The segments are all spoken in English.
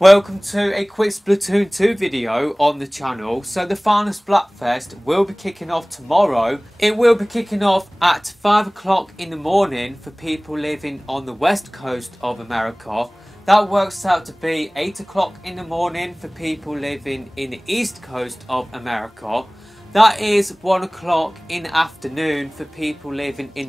Welcome to a quick Splatoon 2 video on the channel. So the final Splatfest will be kicking off tomorrow. It will be kicking off at 5 o'clock in the morning for people living on the west coast of America. That works out to be 8 o'clock in the morning for people living in the east coast of America. That is 1 o'clock in the afternoon for people living in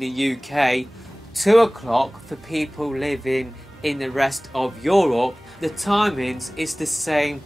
the UK. 2 o'clock for people living in the rest of Europe the timings is the same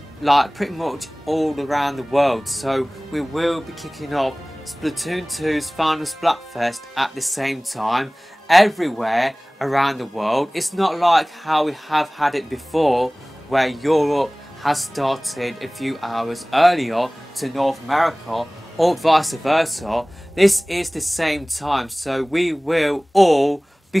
like pretty much all around the world so we will be kicking off Splatoon 2's final Splatfest at the same time everywhere around the world. It's not like how we have had it before where Europe has started a few hours earlier to North America or vice versa. This is the same time so we will all be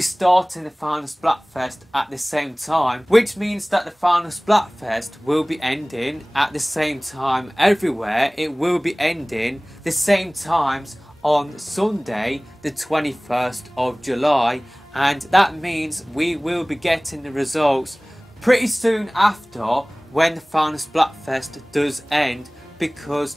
starting the final Splatfest at the same time, which means that the final Splatfest will be ending at the same time everywhere. It will be ending the same times on Sunday, the 21st of July, and that means we will be getting the results pretty soon after when the final Splatfest does end because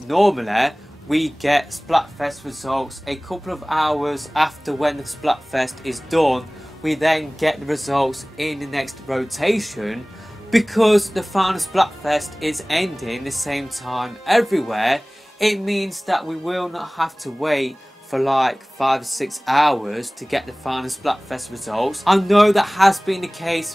normally we get Splatfest results a couple of hours after when the Splatfest is done. We then get the results in the next rotation because the final Splatfest is ending the same time everywhere. It means that we will not have to wait for like 5 or 6 hours to get the final Splatfest results. I know that has been the case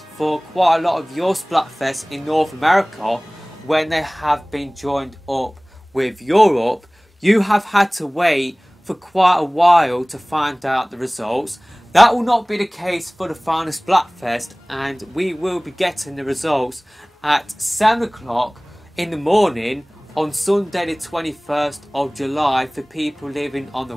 for quite a lot of your Splatfests in North America when they have been joined up with Europe you have had to wait for quite a while to find out the results. That will not be the case for the final Splatfest and we will be getting the results at 7 o'clock in the morning on Sunday the 21st of July for people living on the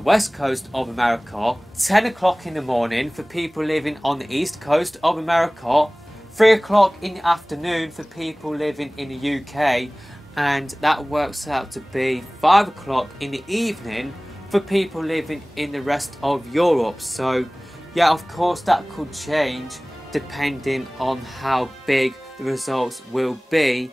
west coast of America, 10 o'clock in the morning for people living on the east coast of America, 3 o'clock in the afternoon for people living in the UK and that works out to be 5 o'clock in the evening for people living in the rest of Europe. So, yeah, of course, that could change depending on how big the results will be.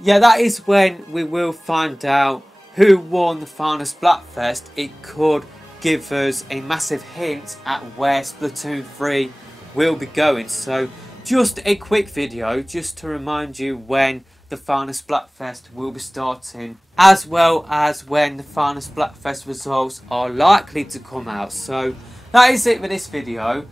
Yeah, that is when we will find out who won the final Splatfest. It could give us a massive hint at where Splatoon 3 will be going. So, just a quick video just to remind you when the final Splatfest will be starting, as well as when the final Splatfest results are likely to come out. So that is it for this video,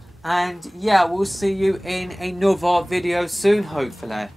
and yeah, we'll see you in another video soon, hopefully.